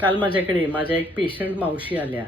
काल माझ्याकडे माझ्या एक पेशंट मावशी आल्या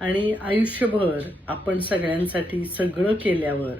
आणि आयुष्यभर आपण सगळ्यांसाठी सगळं केल्यावर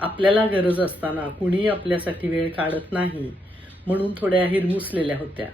आपल्याला गरज असताना कुणी आपल्यासाठी वेळ काढत नाही म्हणून थोड्या हिरमुसलेल्या होत्या.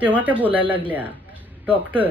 तेव्हा त्या बोलायला लागल्या डॉक्टर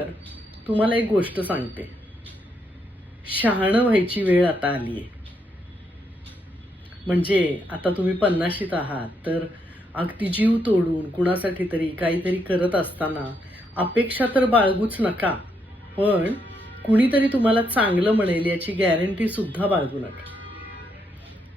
तुम्हाला एक गोष्ट सांगते. शहाणं व्हायची वेळ आता आली आहे म्हणजे आता तुम्ही पन्नाशीत आहात तर अगदी जीव तोडून कुणासाठी तरी काहीतरी करत असताना अपेक्षा तर बाळगूच नका पण कुणीतरी तुम्हाला चांगलं म्हणेल याची गॅरंटी सुद्धा बाळगू नका.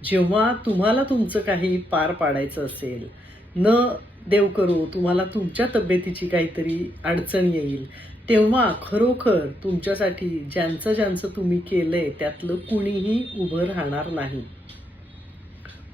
जेव्हा तुम्हाला तुमचं काही पार पाडायचं असेल न देव करो तुम्हाला तुमच्या तब्येतीची काहीतरी अडचण येईल तेव्हा खरोखर तुमच्यासाठी ज्यांचं ज्यांचं तुम्ही केलंय त्यातलं कुणीही उभं राहणार नाही.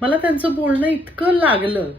मला त्यांचं बोलणं इतकं लागलं.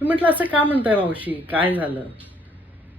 मी म्हटलं असं का म्हणताय मावशी? काय झालं?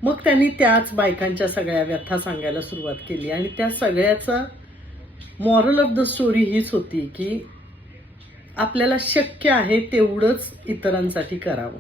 मग त्यांनी त्याच बायकांच्या सगळ्या व्यथा सांगायला सुरुवात केली. आणि त्या सगळ्याचा मॉरल ऑफ द स्टोरी हीच होती की आपल्याला शक्य आहे तेवढंच इतरांसाठी करावं.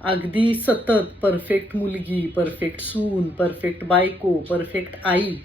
अगदी सतत परफेक्ट मुलगी परफेक्ट सून परफेक्ट बायको परफेक्ट आई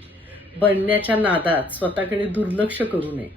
बनण्याच्या नादात स्वतःकडे दुर्लक्ष करू नये.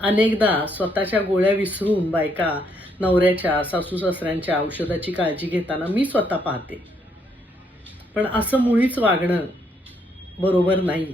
अनेकदा स्वतःच्या गोळ्या विसरून बायका नवऱ्याच्या सासू सासऱ्यांच्या औषधाची काळजी घेताना मी स्वतः पाहते. पण असं मुळीच वागणं बरोबर नाही.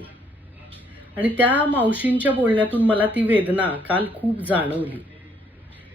आणि त्या मावशींच्या बोलण्यातून मला ती वेदना काल खूप जाणवली.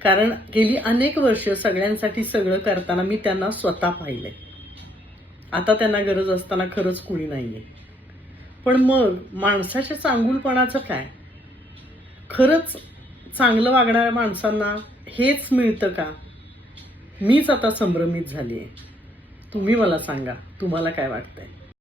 कारण गेली अनेक वर्ष सगळ्यांसाठी सगळं करताना मी त्यांना स्वतः पाहिलंय. आता त्यांना गरज असताना खरंच कुणी नाहीये. पण मग माणसाच्या चांगुलपणाचं काय? खरंच चांगलं वागणाऱ्या माणसांना हेच मिळतं का? मीच आता संभ्रमित झाली आहे तुम्ही मला सांगा तुम्हाला काय वाटतंय?